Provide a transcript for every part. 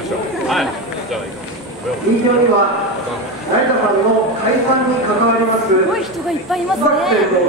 ましょう。はい。じゃあ行きます。臨場には成田さんの解散に関わりますすごい人がいっぱいいますね。天皇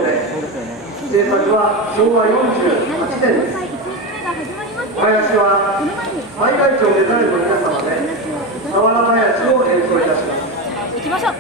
制作は昭和48年です林は災害庁デザインの皆様で俵林を演奏いたします。行きましょう。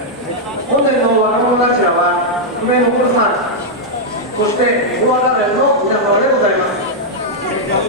本年の若者頭は久米昇さんそして小和田連の